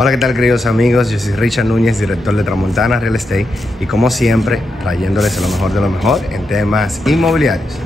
Hola, ¿qué tal queridos amigos? Yo soy Richard Núñez, director de Tramontana Real Estate y como siempre, trayéndoles lo mejor de lo mejor en temas inmobiliarios.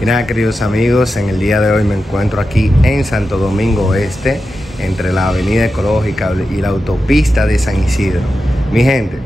Y nada, queridos amigos, en el día de hoy me encuentro aquí en Santo Domingo Este, entre la Avenida Ecológica y la autopista de San Isidro. Mi gente,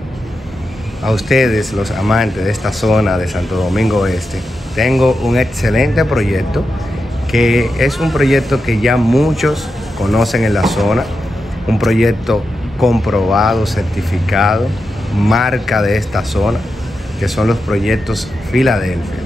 a ustedes, los amantes de esta zona de Santo Domingo Este, tengo un excelente proyecto que es un proyecto que ya muchos conocen en la zona, un proyecto comprobado, certificado, marca de esta zona, que son los proyectos Filadelfia.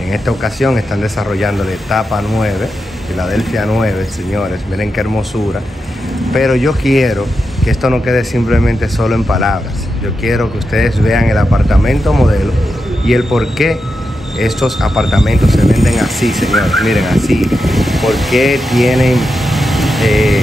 En esta ocasión están desarrollando la etapa 9, Filadelfia 9, señores, miren qué hermosura. Pero yo quiero que esto no quede simplemente solo en palabras. Yo quiero que ustedes vean el apartamento modelo y el por qué estos apartamentos se venden así, señores. Miren, así. ¿Por qué tienen eh,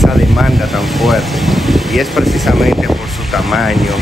esa demanda tan fuerte? Y es precisamente por su tamaño,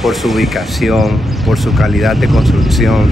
por su ubicación, por su calidad de construcción.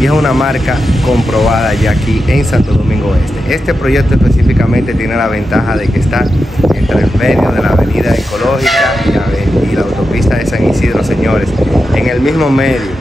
Y es una marca comprobada ya aquí en Santo Domingo Este. Este proyecto específicamente tiene la ventaja de que está entre el medio de la avenida ecológica y la, autopista de San Isidro, señores. En el mismo medio,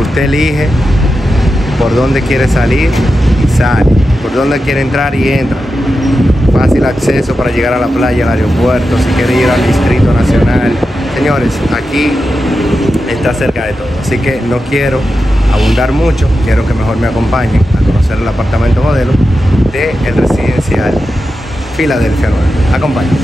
usted elige por dónde quiere salir y sale, por dónde quiere entrar y entra. Fácil acceso para llegar a la playa, al aeropuerto, si quiere ir al Distrito Nacional. Señores, aquí está cerca de todo, así que no quiero abundar mucho, quiero que mejor me acompañen a conocer el apartamento modelo de el residencial Filadelfia 9. Acompáñenme.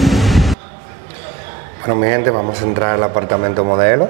Bueno, mi gente, vamos a entrar al apartamento modelo.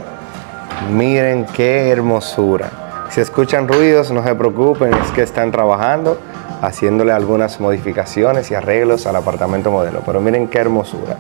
Miren qué hermosura. Si escuchan ruidos, no se preocupen, es que están trabajando, haciéndole algunas modificaciones y arreglos al apartamento modelo. Pero miren qué hermosura.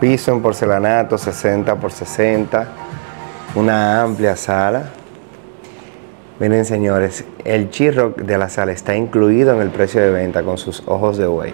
Piso en porcelanato 60 por 60, una amplia sala. Miren señores, el chirro de la sala está incluido en el precio de venta con sus ojos de buey.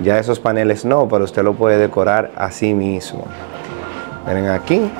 Ya esos paneles no, pero usted lo puede decorar así mismo. Miren aquí,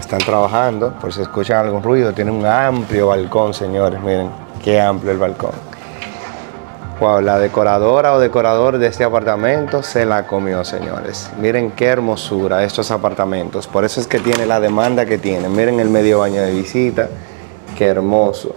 están trabajando, por si escuchan algún ruido, tiene un amplio balcón, señores, miren, qué amplio el balcón. Wow, la decoradora o decorador de este apartamento se la comió, señores. Miren qué hermosura estos apartamentos. Por eso es que tiene la demanda que tiene. Miren el medio baño de visita. Qué hermoso.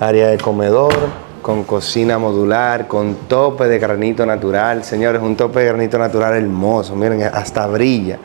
Área de comedor con cocina modular, con tope de granito natural. Señores, un tope de granito natural hermoso. Miren, hasta brilla.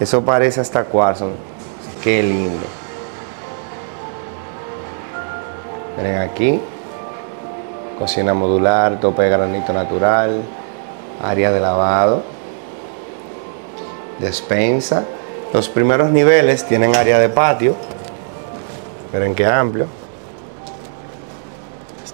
Eso parece hasta cuarzo. Qué lindo. Miren aquí. Cocina modular, tope de granito natural. Área de lavado. Despensa. Los primeros niveles tienen área de patio. Miren qué amplio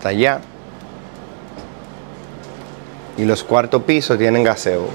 hasta allá. Y los cuartos pisos tienen gaseo.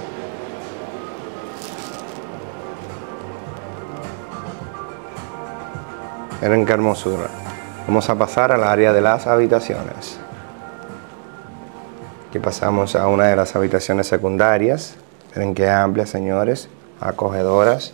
Miren qué hermosura. Vamos a pasar al área de las habitaciones. Aquí pasamos a una de las habitaciones secundarias. Miren qué amplias, señores. Acogedoras,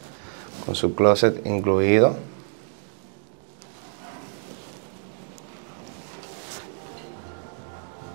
con su closet incluido.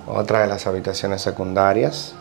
Otra de las habitaciones secundarias.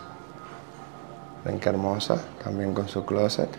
Ven qué hermosa, también con su closet.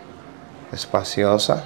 Espaciosa.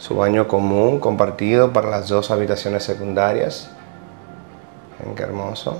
Su baño común compartido para las dos habitaciones secundarias. Ven qué hermoso.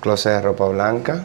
Closet de ropa blanca.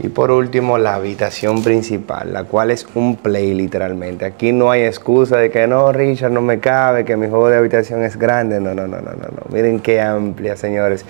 Y por último, la habitación principal, la cual es un play literalmente. Aquí no hay excusa de que no, Richard, no me cabe, que mi juego de habitación es grande. No, no, no, no. no. Miren qué amplia, señores.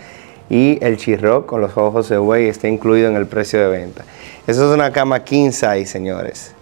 Y el chirro con los ojos de buey está incluido en el precio de venta. Eso es una cama king size, señores.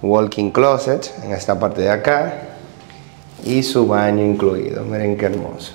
Walking closet en esta parte de acá. Y su baño incluido. Miren qué hermoso.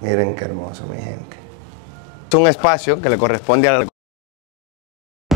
Miren qué hermoso, mi gente. Es un espacio que le corresponde al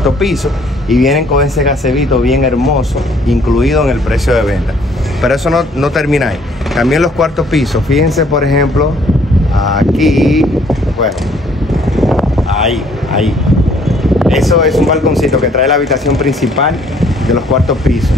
cuarto piso y vienen con ese gazebito bien hermoso incluido en el precio de venta. Pero eso no, no termina ahí. También los cuartos pisos. Fíjense, por ejemplo, aquí, bueno, ahí, ahí. Eso es un balconcito que trae la habitación principal de los cuartos pisos.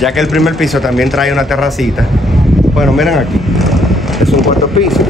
Ya que el primer piso también trae una terracita. Bueno, miren aquí. Es un cuarto piso.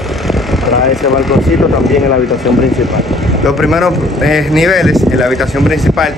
Trae ese balconcito también en la habitación principal. Los primeros eh, niveles en la habitación principal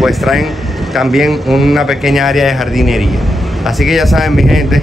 pues traen también una pequeña área de jardinería. Así que ya saben mi gente.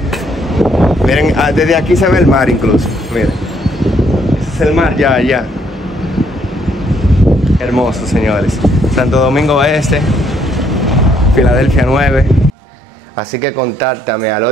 Miren, ah, desde aquí se ve el mar incluso. Miren. Ese es el mar ya, ya. Hermoso, señores. Santo Domingo Oeste, Filadelfia 9. Así que contáctame al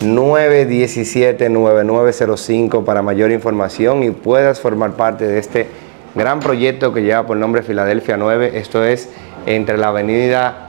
849-917-9905 para mayor información y puedas formar parte de este gran proyecto que lleva por nombre Filadelfia 9. Esto es entre la avenida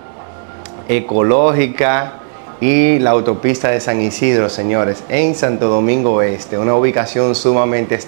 ecológica y la autopista de San Isidro, señores, en Santo Domingo Oeste. Una ubicación sumamente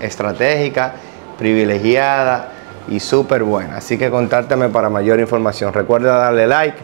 estratégica privilegiada y súper buena. Así que contáctame para mayor información. Recuerda darle like,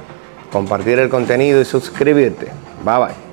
compartir el contenido y suscribirte. Bye bye.